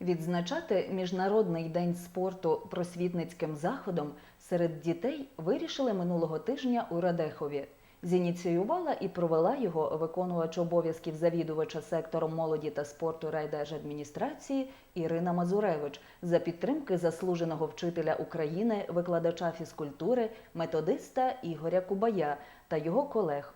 Відзначати Міжнародний день спорту просвітницьким заходом серед дітей вирішили минулого тижня у Радехові. Зініціювала і провела його виконувач обов'язків завідувача сектором молоді та спорту райдержадміністрації Ірина Мазуревич за підтримки заслуженого вчителя України, викладача фізкультури, методиста Ігоря Кубая та його колег,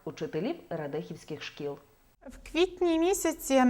учителів радехівських шкіл. В квітні місяці е,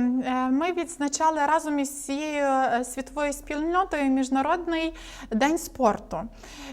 ми відзначали разом із всією е, світовою спільнотою Міжнародний день спорту.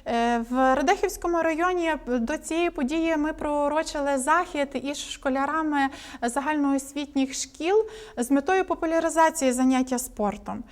Е, В Радехівському районі до цієї події ми проурочили захід із школярами загальноосвітніх шкіл з метою популяризації заняття спортом.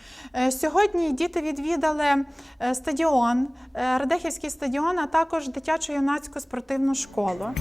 Сьогодні діти відвідали стадіон, Радехівський стадіон, а також дитячо-юнацьку спортивну школу.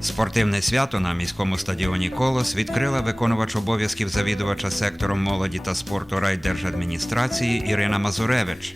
Спортивне свято на міському стадіоні Колос відкрила виконувач обов'язків завідувача сектором молоді та спорту райдержадміністрації Ірина Мазуревич.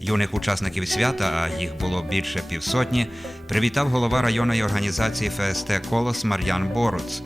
Юних учасників свята, а їх було більше півсотні, привітав голова районної організації ФСТ Колос Мар'ян Боруц.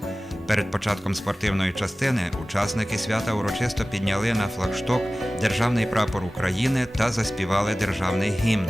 Перед початком спортивної частини учасники свята урочисто підняли на флагшток державний прапор України та заспівали державний гімн.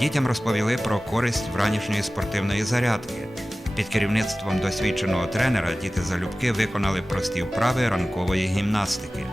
Дітям розповіли про користь вранішньої спортивної зарядки. Під керівництвом досвідченого тренера діти залюбки виконали прості вправи ранкової гімнастики.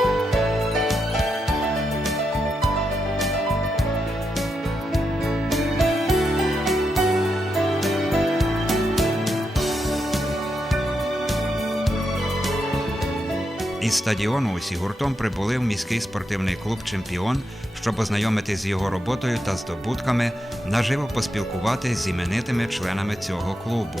Із стадіону усі гуртом прибули в міський спортивний клуб Чемпіон, щоб ознайомитись з його роботою та здобутками, наживо поспілкуватись з іменитими членами цього клубу.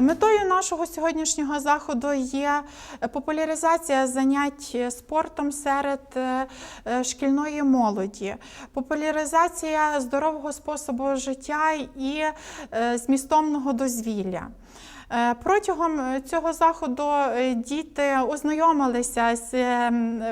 Метою нашого сьогоднішнього заходу є популяризація занять спортом серед е, шкільної молоді, популяризація здорового способу життя і е, змістовного дозвілля. Е, Протягом цього заходу діти ознайомилися з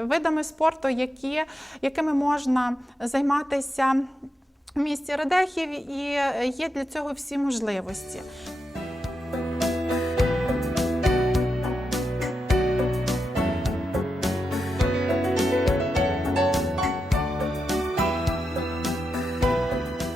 видами спорту, які, якими можна займатися в місті Радехів, і є для цього всі можливості.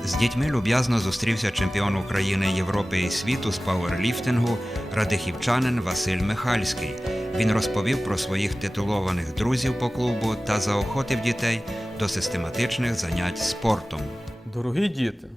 З дітьми люб'язно зустрівся чемпіон України, Європи і світу з пауерліфтингу радихівчанин Василь Михальський. Він розповів про своїх титулованих друзів по клубу та заохотив дітей до систематичних занять спортом. Дорогі діти,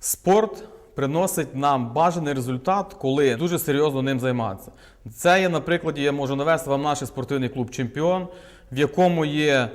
спорт приносить нам бажаний результат, коли дуже серйозно ним займатися. Це є, на прикладі, я можу навести вам наш спортивний клуб Чемпіон, в якому є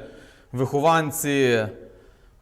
вихованці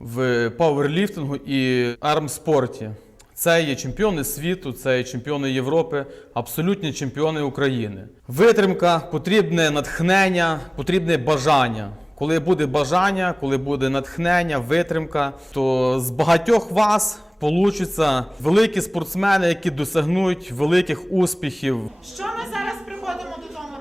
в пауерліфтингу і армспорті. Це є чемпіони світу, це є чемпіони Європи, абсолютні чемпіони України. Витримка, потрібне натхнення, потрібне бажання. Коли буде бажання, коли буде натхнення, витримка, то з багатьох вас получаться великі спортсмени, які досягнуть великих успіхів. Що ми зараз приходимо додому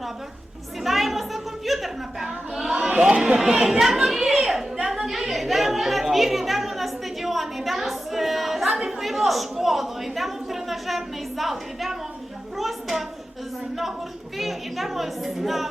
робимо? Сідаємо за комп'ютер, напевно. Йдемо на двір! Йдемо на двір! Йдемо на двір, йдемо на стадіон, йдемо з е, спортивну школу, йдемо в тренажерний зал, йдемо просто на гуртки, йдемо з, на,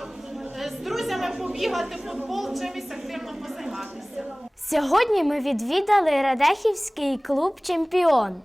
з друзями побігати в футбол, чимось активно позайматися. Сьогодні ми відвідали Радехівський клуб Чемпіон.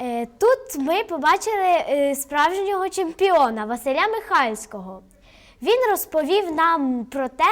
Е, Тут ми побачили е, справжнього чемпіона Василя Михальського. Він розповів нам про те,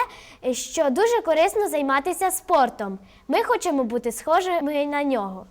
що дуже корисно займатися спортом. Ми хочемо бути схожими на нього.